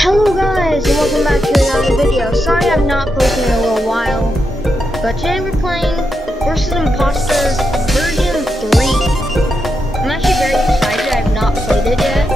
Hello guys, and welcome back to another video. Sorry I'm not posting in a little while, but today we're playing Versus Imposters version 3. I'm actually very excited, I have not played it yet.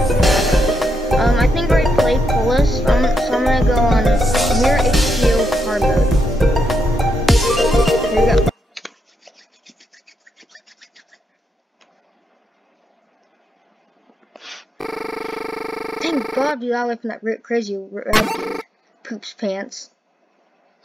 God you got away from that r- crazy red. Poops pants.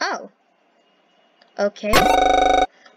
Oh. Okay.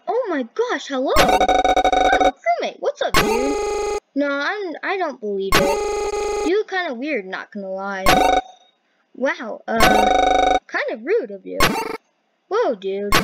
Oh my gosh, hello! I'm a crewmate. What's up, dude? No, I'm, I don't believe it. You look kind of weird, not gonna lie. Wow, uh, kind of rude of you. Whoa, dude.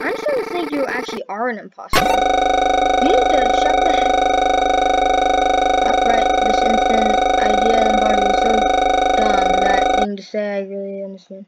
I'm starting to think you actually are an imposter. You need to shut the heck upright this instant idea and body is so dumb that thing to say I really understand.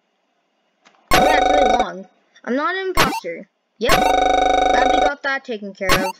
Yeah, it's really long. I'm not an imposter. Yep. Glad we got that taken care of.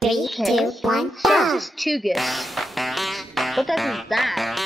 Three, Okay. two, one, So this is two gifts. What the heck is that?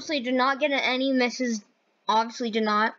Obviously did not get any misses. Obviously did not.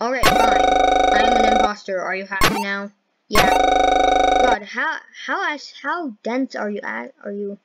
Alright, fine. I am an imposter. Are you happy now? Yeah. God, how how how dense are you at are you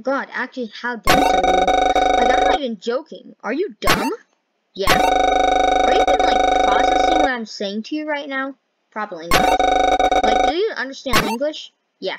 God, actually how dense are you? Like I'm not even joking. Are you dumb? Yeah. Are you even like processing what I'm saying to you right now? Probably not. Like, do you understand English? Yeah.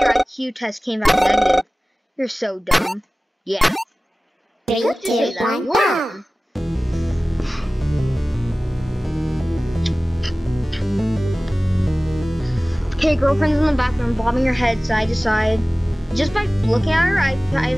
Your IQ test came back negative. You're so dumb. Yeah. Why'd you say that? one, You are dumb. Okay, girlfriend's in the bathroom, bobbing her head side to side. Just by looking at her, I, I.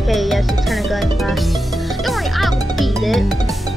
Okay, yes, it's kind of going fast. Don't worry, I'll beat it.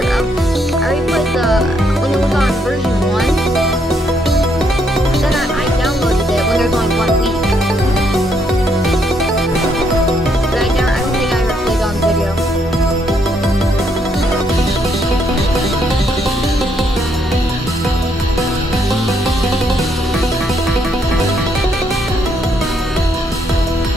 to.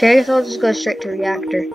Okay, I guess I'll just go straight to reactor.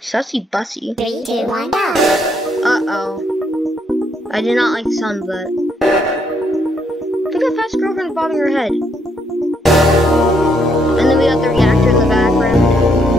Sussy bussy. Three, two, one, go. Uh-oh. I did not like the sound of that. Look how fast girlfriend's bobbing her head. And then we got the reactor in the background.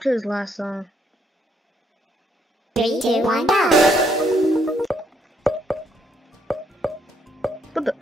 To his last song. Three, two, one, go. What the?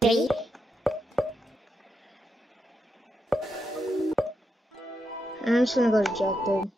Three, I'm just gonna go rejected.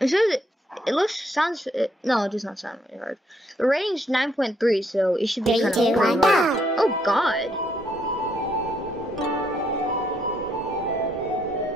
It says it. It looks sounds. It, no, it does not sound really hard. The rating's 9.3, so it should be kind of. Oh God!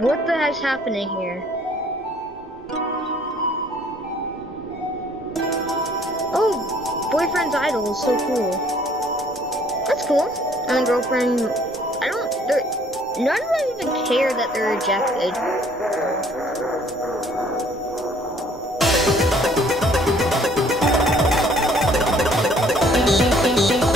What the heck's happening here? Oh, boyfriend's idol is so cool. That's cool. And then girlfriend, I don't. None of them even care that they're rejected.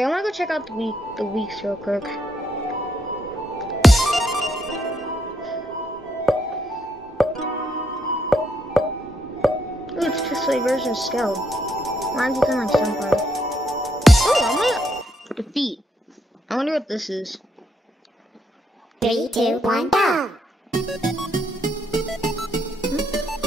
Hey, I wanna go check out the week the weeks real quick. Ooh, it's just like version of Skeld. Mine's looking like Sunfire. Oh, I'm gonna defeat. I wonder what this is. Three, two, one, go. Hmm?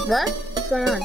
What? What's going on?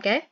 Okay.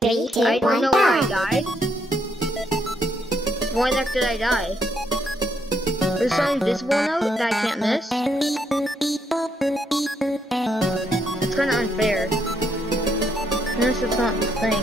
Three, two, I don't one, know where I died. Why the heck did I die? There's some invisible note that I can't miss. It's kinda unfair. Unless it's not the thing.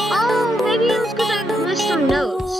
Oh, maybe it was because I missed some notes.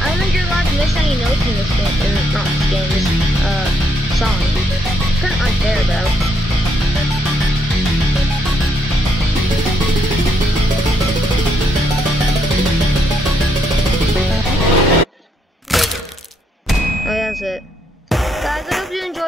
I don't think you're allowed to miss any notes in this game. Not this game, this uh, song. It's kinda unfair though.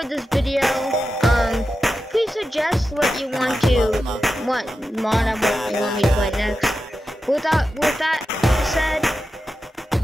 Enjoyed this video. Um, please suggest what you want to, what mod you want me to play next. With that, with that said,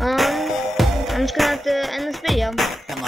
um, I'm just gonna have to end this video.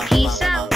Peace out.